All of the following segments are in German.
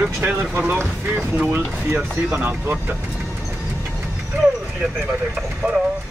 Rücksteller vor Lok 5047 antworten. 5047, voraus.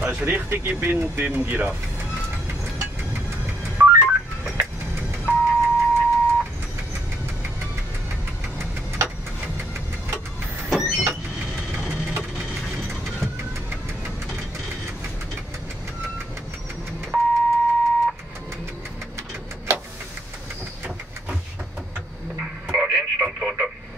Das ist richtig, ich bin beim Giraffe.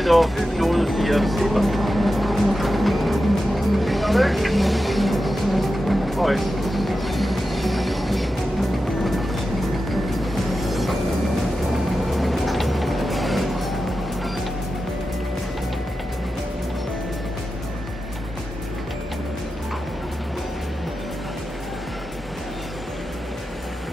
wieder 5047. Hoi.